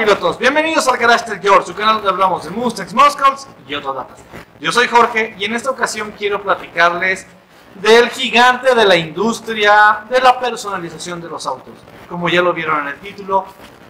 pilotos? Bienvenidos al Garage George, su canal donde hablamos de Mustangs, Muscles y otras datas. Yo soy Jorge y en esta ocasión quiero platicarles del gigante de la industria de la personalización de los autos. Como ya lo vieron en el título,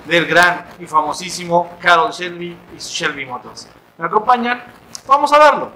del gran y famosísimo Carol Shelby y Shelby Motors. ¿Me acompañan? Vamos a verlo.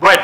Bueno,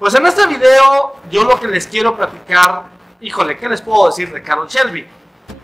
pues en este video yo lo que les quiero platicar, híjole, ¿qué les puedo decir de Carol Shelby?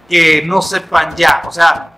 Que no sepan ya, o sea,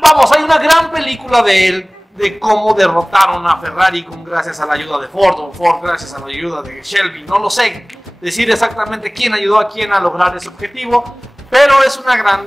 vamos, hay una gran película de él, de cómo derrotaron a Ferrari con gracias a la ayuda de Ford o Ford gracias a la ayuda de Shelby, no lo sé decir exactamente quién ayudó a quién a lograr ese objetivo, pero es una gran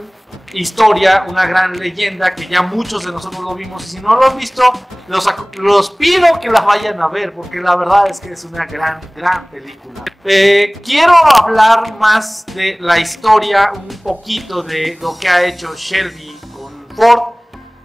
historia, una gran leyenda que ya muchos de nosotros lo vimos y si no lo han visto, los, los pido que la vayan a ver porque la verdad es que es una gran, gran película. Eh, quiero hablar más de la historia, un poquito de lo que ha hecho Shelby con Ford,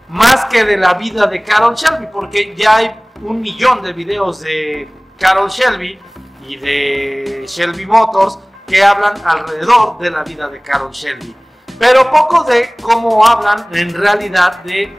más que de la vida de Carol Shelby, porque ya hay un millón de videos de Carol Shelby y de Shelby Motors que hablan alrededor de la vida de Carol Shelby. Pero poco de cómo hablan en realidad de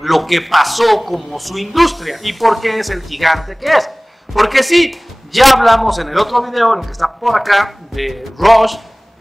lo que pasó como su industria y por qué es el gigante que es. Porque sí, ya hablamos en el otro video, en el que está por acá, de Rush,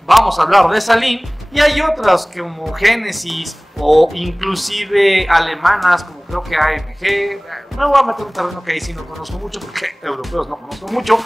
vamos a hablar de Saline, y hay otras como Genesis o inclusive alemanas como creo que AMG, me voy a meter un terreno que ahí sí no conozco mucho porque europeos no conozco mucho,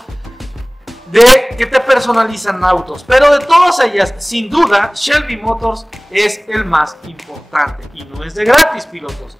de que te personalizan autos. Pero de todas ellas, sin duda, Shelby Motors es el más importante y no es de gratis, pilotos.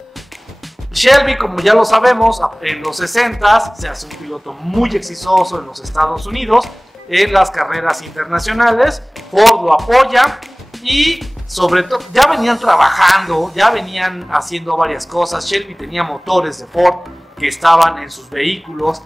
Shelby, como ya lo sabemos, en los 60 se hace un piloto muy exitoso en los Estados Unidos, en las carreras internacionales. Ford lo apoya y sobre todo ya venían trabajando, ya venían haciendo varias cosas. Shelby tenía motores de Ford que estaban en sus vehículos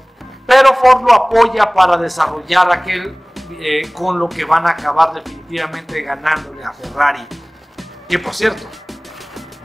pero Ford lo apoya para desarrollar aquel eh, con lo que van a acabar definitivamente ganándole a Ferrari. Que por cierto,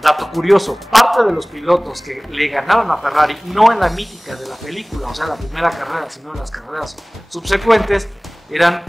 dato curioso, parte de los pilotos que le ganaron a Ferrari, no en la mítica de la película, o sea, la primera carrera, sino en las carreras subsecuentes, eran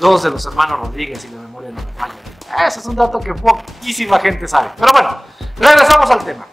dos de los hermanos Rodríguez y la memoria no me falla. Ese es un dato que poquísima gente sabe. Pero bueno, regresamos al tema.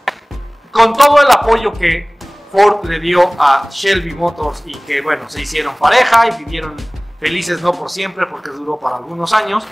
Con todo el apoyo que Ford le dio a Shelby Motors y que bueno, se hicieron pareja y vivieron felices no por siempre porque duró para algunos años.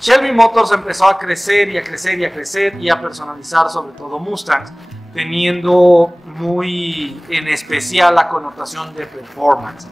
Shelby Motors empezó a crecer y a crecer y a crecer y a personalizar sobre todo Mustangs, teniendo muy en especial la connotación de performance.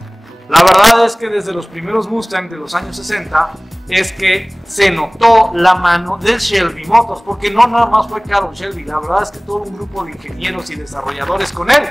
La verdad es que desde los primeros Mustang de los años 60 es que se notó la mano del Shelby Motors, porque no nada más fue Carol Shelby, la verdad es que todo un grupo de ingenieros y desarrolladores con él,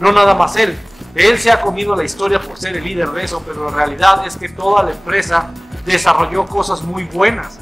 no nada más él. Él se ha comido la historia por ser el líder de eso, pero la realidad es que toda la empresa desarrolló cosas muy buenas.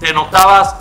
Te notabas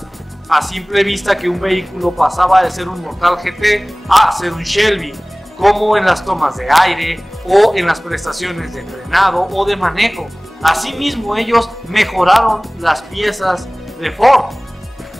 a simple vista que un vehículo pasaba de ser un Mortal GT a ser un Shelby como en las tomas de aire o en las prestaciones de frenado o de manejo. Asimismo, ellos mejoraron las piezas de Ford.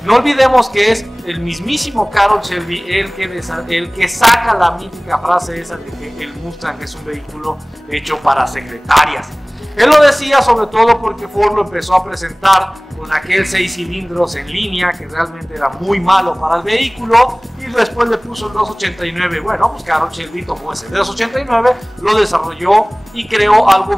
No olvidemos que es el mismísimo Carol Shelby el que, el que saca la mítica frase esa de que el Mustang es un vehículo hecho para secretarias. Él lo decía sobre todo porque Ford lo empezó a presentar con aquel 6 cilindros en línea que realmente era muy malo para el vehículo y después le puso el 289. Bueno, pues Carol Shelby tomó ese 289, lo desarrolló y creó algo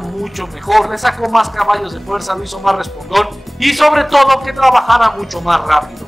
mucho mejor. Le sacó más caballos de fuerza, lo hizo más respondón y sobre todo que trabajara mucho más rápido.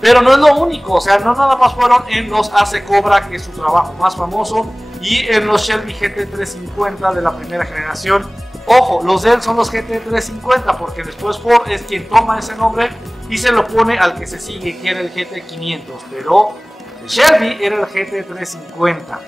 Pero no es lo único, o sea, no nada más fueron en los Ace Cobra, que es su trabajo más famoso, y en los Shelby GT350 de la primera generación. Ojo, los de él son los GT350 porque después Ford es quien toma ese nombre y se lo pone al que se sigue, que era el GT500, pero Shelby era el GT350.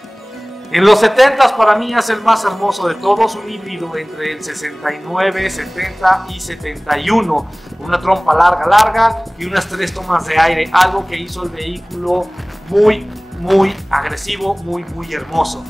En los 70 para mí es el más hermoso de todos, un híbrido entre el 69, 70 y 71. Una trompa larga, larga y unas tres tomas de aire, algo que hizo el vehículo muy, muy agresivo, muy, muy hermoso.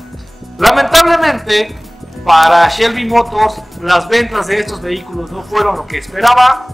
Lamentablemente, para Shelby Motors, las ventas de estos vehículos no fueron lo que esperaba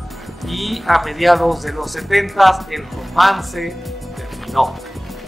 y a mediados de los 70 el romance terminó.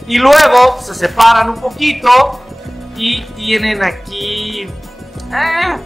Y luego se separan un poquito y tienen aquí... Eh,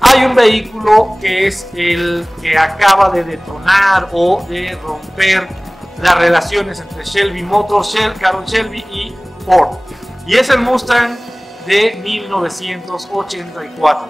hay un vehículo que es el que acaba de detonar o de romper las relaciones entre Shelby Motors, Shell, Carol Shelby y Ford. Y es el Mustang de 1984.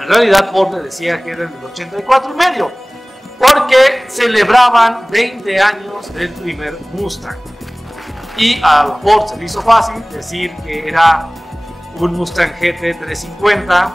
En realidad Ford le decía que era el del 84 y medio, porque celebraban 20 años del primer Mustang. Y a Ford se le hizo fácil decir que era un Mustang GT 350.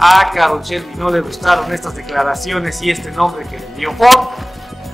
A Carol Shelby no le gustaron estas declaraciones y este nombre que le dio Ford.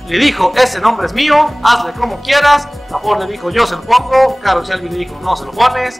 Le dijo, ese nombre es mío, hazle como quieras. A Ford le dijo, yo se lo pongo. Carol Shelby le dijo, no se lo pones.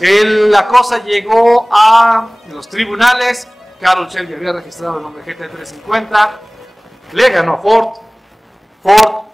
la cosa llegó a los tribunales. Carol Shelby había registrado el nombre GT 350. Le ganó Ford. Ford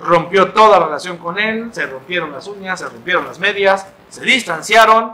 rompió toda la relación con él. Se rompieron las uñas, se rompieron las medias, se distanciaron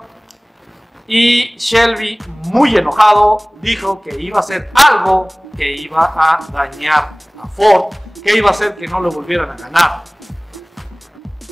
y Shelby, muy enojado, dijo que iba a hacer algo que iba a dañar a Ford, que iba a hacer que no lo volvieran a ganar.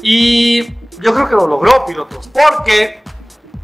Y yo creo que lo logró, pilotos, porque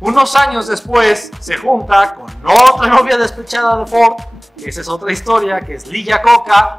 unos años después se junta con otra novia despechada de Ford, esa es otra historia, que es Lilla Coca,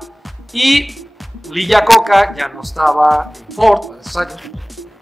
y Lilla Coca ya no estaba en Ford para años,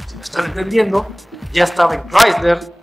si me están entendiendo, ya estaba en Chrysler,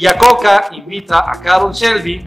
Yacoca invita a Carol Shelby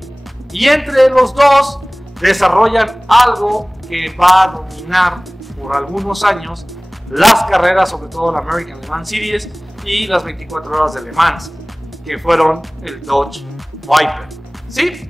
y entre los dos desarrollan algo que va a dominar por algunos años las carreras, sobre todo la American Le Mans Series y las 24 horas de Le Mans, que fueron el Dodge Viper. ¿Sí?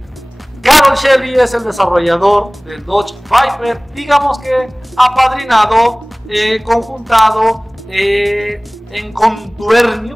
Carol Shelby es el desarrollador del Dodge Viper, digamos que apadrinado, eh, conjuntado, eh, en contubernio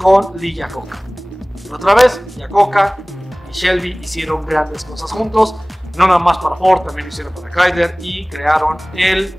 con Lee Iacocca. Otra vez, Yacoca y Shelby hicieron grandes cosas juntos, no nada más para Ford, también lo hicieron para Chrysler y crearon el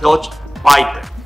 Dodge Viper.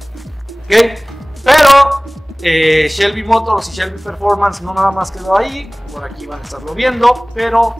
Pero eh, Shelby Motors y Shelby Performance no nada más quedó ahí, por aquí van a estarlo viendo, pero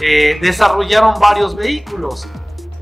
eh, desarrollaron varios vehículos.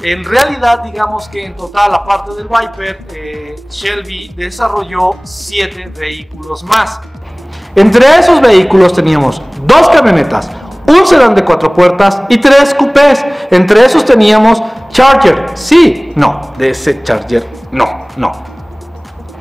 En realidad, digamos que en total, aparte del Viper, eh, Shelby desarrolló 7 vehículos más. Entre esos vehículos teníamos dos camionetas, un sedán de cuatro puertas y tres coupés. Entre esos teníamos Charger. Sí, no, de ese Charger, no, no.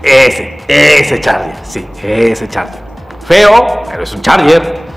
Ese, ese Charger, sí, ese Charger. Feo, pero es un Charger.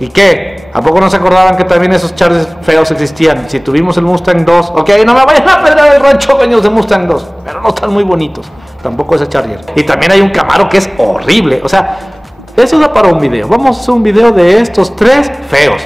¿Y qué? ¿A poco no se acordaban que también esos Chargers feos existían? Si tuvimos el Mustang 2, ok, no me vayan a perder el rancho peños de Mustang 2, pero no están muy bonitos. Tampoco ese Charger. Y también hay un Camaro que es horrible. O sea, eso da para un video. Vamos a hacer un video de estos tres feos.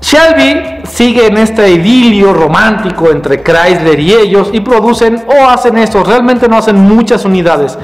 Shelby sigue en este idilio romántico entre Chrysler y ellos y producen o hacen eso. Realmente no hacen muchas unidades.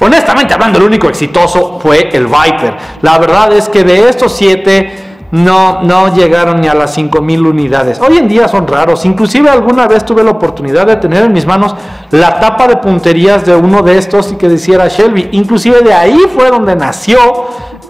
Honestamente hablando, el único exitoso fue el Viper. La verdad es que de estos siete no, no llegaron ni a las 5000 unidades. Hoy en día son raros. Inclusive alguna vez tuve la oportunidad de tener en mis manos la tapa de punterías de uno de estos y que decía Shelby. Inclusive de ahí fue donde nació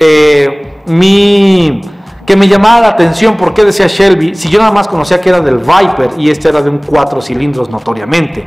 eh, mi que me llamaba la atención por qué decía Shelby, si yo nada más conocía que era del Viper y este era de un cuatro cilindros notoriamente.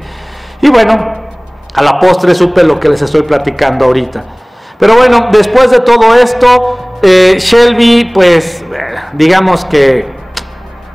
Y bueno, a la postre supe lo que les estoy platicando ahorita. Pero bueno, después de todo esto, eh, Shelby, pues, eh, digamos que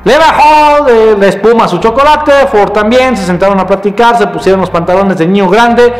le bajó de la espuma a su chocolate, Ford también, se sentaron a platicar, se pusieron los pantalones de niño grande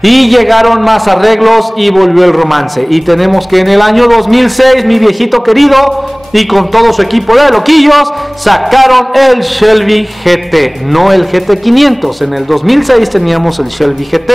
y llegaron más arreglos y volvió el romance. Y tenemos que en el año 2006, mi viejito querido, y con todo su equipo de loquillos, sacaron el Shelby GT, no el GT500. En el 2006 teníamos el Shelby GT,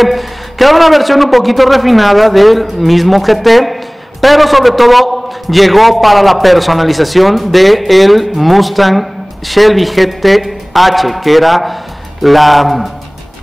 que era una versión un poquito refinada del mismo GT, pero sobre todo llegó para la personalización del el Mustang Shelby GT H, que era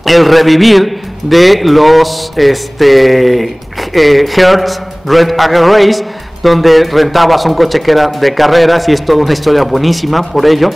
el revivir de los este, eh, Hertz Red Agar Race, donde rentabas un coche que era de carreras y es toda una historia buenísima por ello.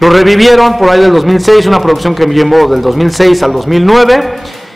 Lo revivieron por ahí del 2006, una producción que llevó del 2006 al 2009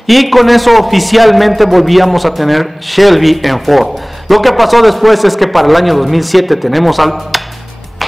y con eso oficialmente volvíamos a tener Shelby en Ford. Lo que pasó después es que para el año 2007 tenemos al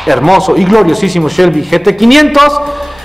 hermoso y gloriosísimo Shelby GT500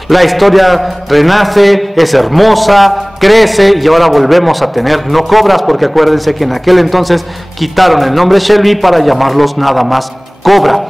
la historia renace, es hermosa, crece y ahora volvemos a tener no cobras porque acuérdense que en aquel entonces quitaron el nombre Shelby para llamarlos nada más Cobra.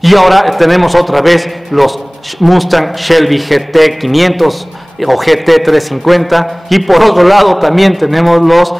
Y ahora tenemos otra vez los Mustang Shelby GT 500 o GT 350 y por otro lado también tenemos los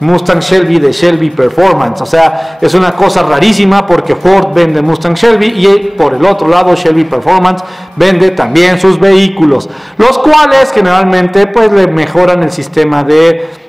Mustang Shelby de Shelby Performance. O sea, es una cosa rarísima porque Ford vende Mustang Shelby y por el otro lado Shelby Performance vende también sus vehículos, los cuales generalmente pues le mejoran el sistema de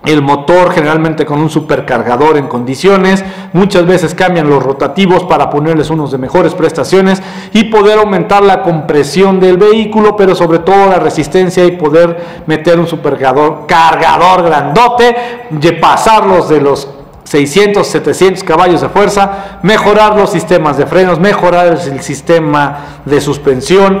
el motor generalmente con un supercargador en condiciones, muchas veces cambian los rotativos para ponerles unos de mejores prestaciones y poder aumentar la compresión del vehículo, pero sobre todo la resistencia y poder meter un supercargador cargador grandote, y pasarlos de los 600, 700 caballos de fuerza, mejorar los sistemas de frenos, mejorar el sistema de suspensión,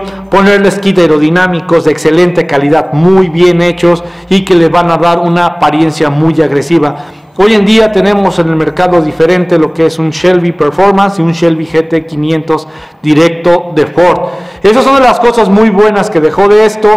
ponerles kits aerodinámicos de excelente calidad, muy bien hechos y que le van a dar una apariencia muy agresiva. Hoy en día tenemos en el mercado diferente lo que es un Shelby Performance y un Shelby GT 500 directo de Ford. Esas son las cosas muy buenas que dejó de esto.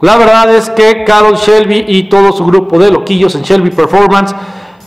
La verdad es que Carol Shelby y todo su grupo de loquillos en Shelby Performance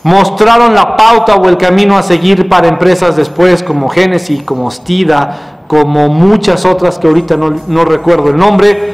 mostraron la pauta o el camino a seguir para empresas después como Genesis, como Stida, como muchas otras que ahorita no, recuerdo el nombre.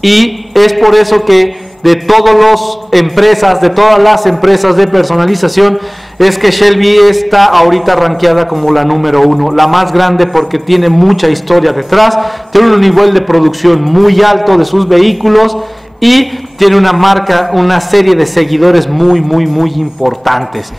Y es por eso que de todas las empresas, de todas las empresas de personalización, es que Shelby está ahorita rankeada como la número uno, la más grande porque tiene mucha historia detrás, tiene un nivel de producción muy alto de sus vehículos y tiene una marca, una serie de seguidores muy, muy, muy importantes.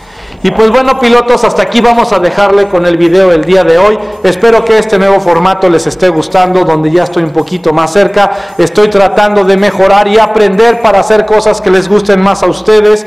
Y pues bueno, pilotos, hasta aquí vamos a dejarle con el video el día de hoy. Espero que este nuevo formato les esté gustando, donde ya estoy un poquito más cerca. Estoy tratando de mejorar y aprender para hacer cosas que les gusten más a ustedes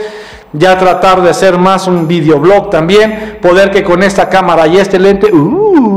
ya tratar de hacer más un videoblog también, poder que con esta cámara y este lente, uh,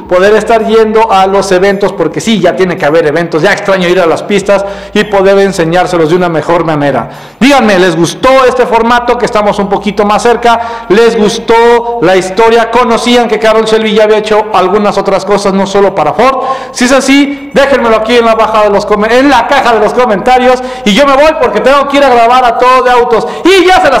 poder estar yendo a los eventos, porque sí, ya tiene que haber eventos, ya extraño ir a las pistas y poder enseñárselos de una mejor manera. Díganme, ¿les gustó este formato que estamos un poquito más cerca? ¿Les gustó la historia? ¿Conocían que Carol Shelby ya había hecho algunas otras cosas, no solo para Ford? Si es así, déjenmelo aquí en la, baja de los en la caja de los comentarios y yo me voy porque tengo que ir a grabar a todo de autos. Y ya se la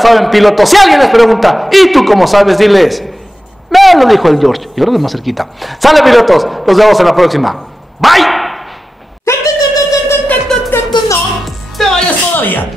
saben, pilotos. Si alguien les pregunta, ¿y tú cómo sabes? Diles, me lo dijo el George. Yo creo que más cerquita. Sale, pilotos. Los vemos en la próxima. Bye. No, te vayas todavía.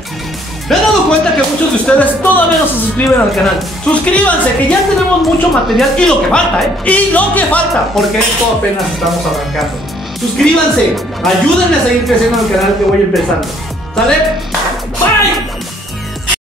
Me he dado cuenta que muchos de ustedes todavía no se suscriben al canal. Suscríbanse, que ya tenemos mucho material y lo que falta, ¿eh? Y lo que falta, porque esto apenas estamos arrancando. Suscríbanse, ayúdenme a seguir creciendo el canal que voy empezando. ¿Sale?